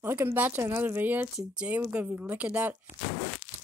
Welcome back to another video. Today we're gonna be looking at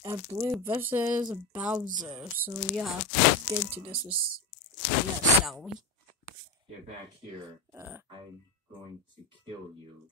a Bloo versus Bowser. So yeah, let's get into this. Is yeah, shall we? Get back here. Uh, I'm going to kill you.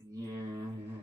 Yeah.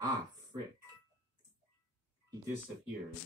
Ah, frick. He disappeared.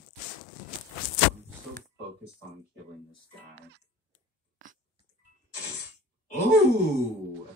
Oh!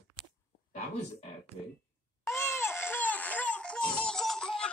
That was epic. Oh, he was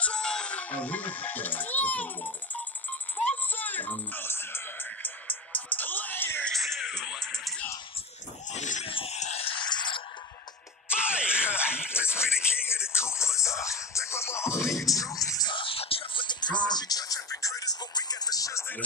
dead. Okay, good. Um, Let's be the king of the Koopas. Back by my and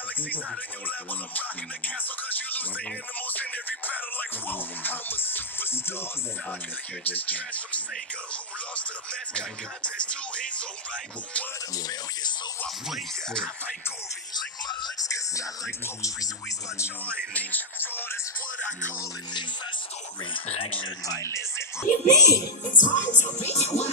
troops. Trap with the prisoners, you judge every critters, but we got the shots that'll shoot you. Right in the chopper that you just jacked from me. You face the monster, conquering galaxies out in your level. I'm rocking the castle cause you lose the animals in every battle like whoa. I'm a superstar saga. You're just trash from Sega. Who lost to the mascot contest? Two hits on rival. What a failure. So I play ya. I bite gory like my lips cause I like poetry. Squeeze my jaw in ancient fraud. That's what I call an inside story. Action violence. You mean it's hard to reach when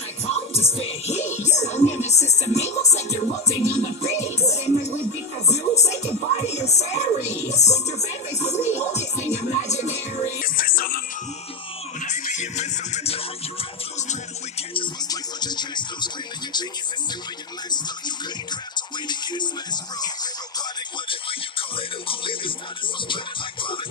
I come to spare heat. Your nemesis to me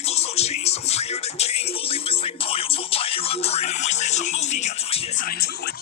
of people so player the king. Will leave this like boiled to a fire I bring. We said some movie got three designs. We went.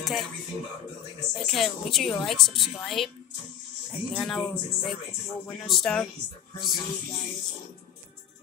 Okay. Okay, make sure you like, subscribe, and then I will make more winner stuff. See you guys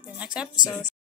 in the next episode.